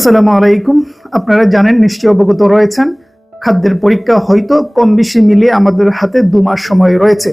আসসালামু আলাইকুম। আপনারা জানেন, নিশ্চয়ই অবগত রয়েছেন, খাদ্যের পরীক্ষা হয়তো কম বেশি মিলিয়ে আমাদের হাতে দু মাস সময় রয়েছে।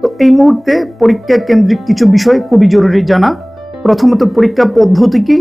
তো এই মুহূর্তে পরীক্ষা কেন্দ্রিক কিছু বিষয় খুবই জরুরি জানা। প্রথমত, পরীক্ষা পদ্ধতি কি?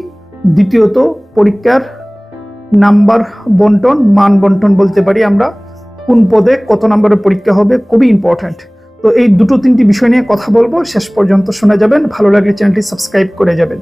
দ্বিতীয়ত, পরীক্ষার নাম্বার, বন্টন, মান বন্টন বলতে পারি আমরা। কোন পদে কত নম্বরের পরীক্ষা হবে, খুবই ইম্পর্ট্যান্ট তো এই দুটো তিনটি বিষয় নিয়ে কথা বলব। শেষ পর্যন্ত শোনা যাবেন। ভালো লাগলে চ্যানেলটি সাবস্ক্রাইব করে যাবেন।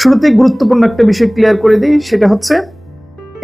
শুরুতেই গুরুত্বপূর্ণ একটা বিষয় ক্লিয়ার করে দিই, সেটা হচ্ছে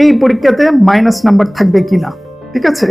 এই পরীক্ষাতে মাইনাস নাম্বার থাকবে কি না, ঠিক আছে?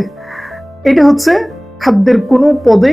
এটা হচ্ছে খাদ্যের কোনো পদে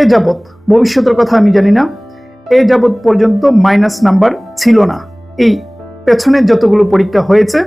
এ যাবৎ, ভবিষ্যতের কথা আমি জানি না, এ যাবৎ পর্যন্ত মাইনাস নাম্বার ছিল না। এই পেছনের যতগুলো পরীক্ষা হয়েছে,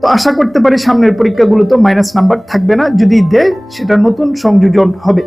তো আশা করতে পারি সামনের পরীক্ষাগুলো তো মাইনাস নাম্বার থাকবে না, যদি দেয় সেটা নতুন সংযোজন হবে,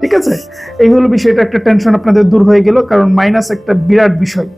ঠিক আছে? এই হলো বিষয়টা, একটা টেনশন আপনাদের দূর হয়ে গেল, কারণ মাইনাস একটা বিরাট বিষয়।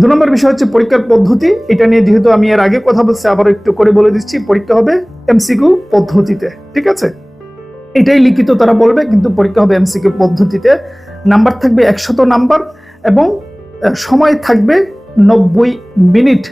দু নম্বর বিষয় হচ্ছে পরীক্ষার পদ্ধতি। এটা নিয়ে যেহেতু আমি এর আগে কথা বলছি আবার একটু করে বলে দিচ্ছি, পরীক্ষা হবে এমসিকিউ পদ্ধতিতে, ঠিক আছে? এটাই লিখিত তারা বলবে, কিন্তু পরীক্ষা হবে এমসিকিউ পদ্ধতিতে। নাম্বার থাকবে একশত নাম্বার এবং সময় থাকবে নব্বই মিনিট।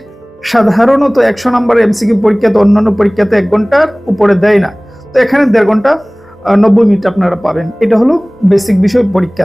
সাধারণত একশো নাম্বার এমসিকিউ পরীক্ষাতে অন্যান্য পরীক্ষাতে এক ঘণ্টার উপরে দেয় না। তো এখানে দেড় ঘণ্টা নব্বই মিনিট আপনারা পাবেন। এটা হলো বেসিক বিষয় পরীক্ষা।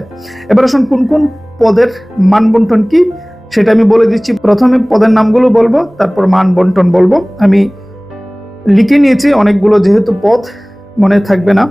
এবার আসুন, কোন কোন পদের মান বন্টন কি? সেটা আমি বলে দিচ্ছি। প্রথমে পদের নামগুলো বলব, তারপর মান বন্টন বলব। আমি লিখে নিয়েছি অনেকগুলো যেহেতু পদ, মনে থাকবে না।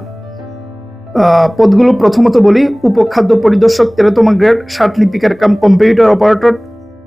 পদগুলো প্রথমত বলি, উপখাদ্য পরিদর্শক তেরোতম গ্রেড, ষাট লিপিকার কাম কম্পিউটার অপারেটর,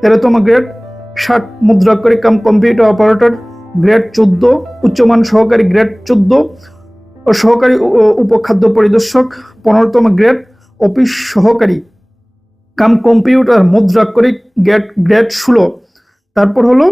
তেরোতম গ্রেড, ষাট মুদ্রাক্ষরিক কাম কম্পিউটার অপারেটর, গ্রেড চোদ্দ, উচ্চমান সহকারী গ্রেড চোদ্দ সহকারী উপখাদ্য পরিদর্শক, পনেরোতম গ্রেড, অফিস সহকারী কাম কম্পিউটার মুদ্রাক্ষরিক গ্রেড গ্রেড ষোলো তারপর হলো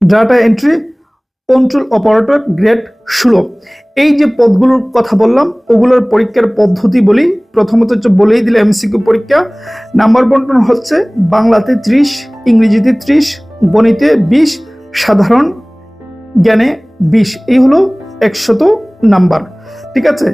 data entry, control operator grade ষোলো এই যে পদগুলোর কথা বললাম, ওগুলোর পরীক্ষার পদ্ধতি বলি, প্রথমত হচ্ছে বলেই দিলে এমসিকিউ পরীক্ষা। নাম্বার বন্টন হচ্ছে বাংলাতে ত্রিশ, ইংরেজিতে ত্রিশ, গণিতে বিশ, সাধারণ জ্ঞানে বিশ। এই হলো একশত নাম্বার। ঠিক আছে?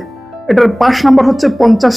এটার পাস নাম্বার হচ্ছে পঞ্চাশ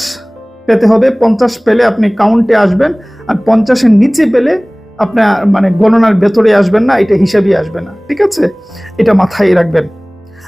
পেতে হবে। পঞ্চাশ পেলে আপনি কাউন্টে আসবেন আর পঞ্চাশের নিচে পেলে আপনার মানে গণনার ভেতরে আসবেন না, এটা হিসাবে আসবে না। ঠিক আছে? এটা মাথায় রাখবেন।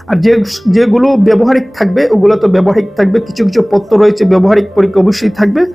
আর যে যেগুলো ব্যবহারিক থাকবে, ওগুলো তো ব্যবহারিক থাকবে, কিছু কিছু পত্র রয়েছে ব্যবহারিক পরীক্ষা অবশ্যই থাকবে,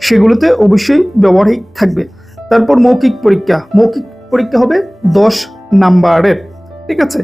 সেগুলোতে অবশ্যই ব্যবহারিক থাকবে। তারপর মৌখিক পরীক্ষা। মৌখিক পরীক্ষা হবে দশ নাম্বারের। ঠিক আছে?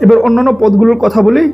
এবার অন্যান্য পদগুলোর কথা বলি।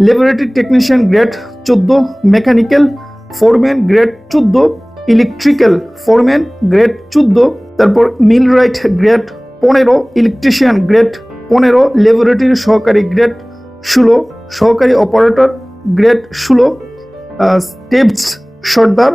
ল্যাবরেটরি টেকনিশিয়ান গ্রেড চোদ্দ, মেকানিক্যাল ফোরম্যান গ্রেড চোদ্দ, ইলেকট্রিক্যাল ফোরম্যান গ্রেড চোদ্দ, তারপর মিল রাইট গ্রেড পনেরো, ইলেকট্রিশিয়ান গ্রেড পনেরো, ল্যাবরেটরি সহকারী গ্রেড ষোলো, সহকারী অপারেটর গ্রেড ষোলো স্টেপস সর্দার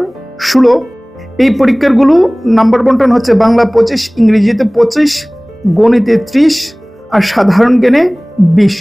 ষোলো। এই পরীক্ষারগুলো নাম্বার বন্টন হচ্ছে বাংলা পঁচিশ, ইংরেজিতে পঁচিশ, গণিতে ত্রিশ, আর সাধারণ জ্ঞানে বিশ।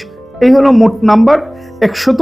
এই হলো মোট নাম্বার একশত।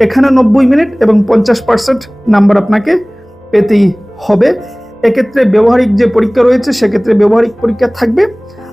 এখানে নব্বই মিনিট এবং পঞ্চাশ পার্সেন্ট নাম্বার আপনাকে পেতেই হবে। এক্ষেত্রে ব্যবহারিক যে পরীক্ষা রয়েছে, সেক্ষেত্রে ব্যবহারিক পরীক্ষা থাকবে।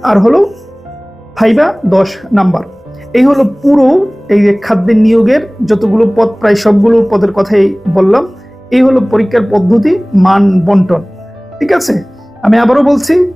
আর হলো ফাইবা দশ নাম্বার। এই হলো পুরো এই যে খাদ্যের নিয়োগের যতগুলো পদ, প্রায় সবগুলো পদের কথাই বললাম। এই হলো পরীক্ষার পদ্ধতি, মান, বন্টন। ঠিক আছে? আমি আবারও বলছি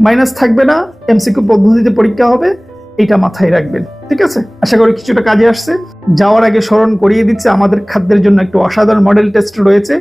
মাইনাস থাকবে না এমসিকিউ পদ্ধতিতে পরীক্ষা হবে। এটা মাথায় রাখবেন, ঠিক আছে? আশা করি কিছুটা কাজে আসছে। যাওয়ার আগে স্মরণ করিয়ে দিচ্ছে, আমাদের খাদ্যের জন্য একটু অসাধারণ মডেল টেস্ট রয়েছে।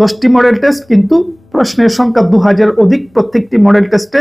দশটি মডেল টেস্ট কিন্তু প্রশ্নের সংখ্যা দু হাজার অধিক, প্রত্যেকটি মডেল টেস্টে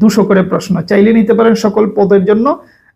দুশো করে প্রশ্ন। চাইলে নিতে পারেন সকল পদের জন্য।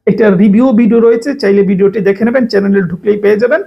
এটা রিভিউ ভিডিও রয়েছে, চাইলে ভিডিওটি দেখে নেবেন চ্যানেলে ঢুকলেই পেয়ে যাবেন।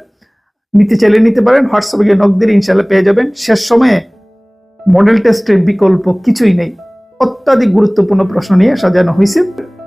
নিতে চাইলে নিতে পারেন হোয়াটসঅ্যাপে গিয়ে নক দিলে ইনশাল্লাহ পেয়ে যাবেন। শেষ সময়ে মডেল টেস্টের বিকল্প কিছুই নেই। অত্যাধিক গুরুত্বপূর্ণ প্রশ্ন নিয়ে সাজানো হয়েছে।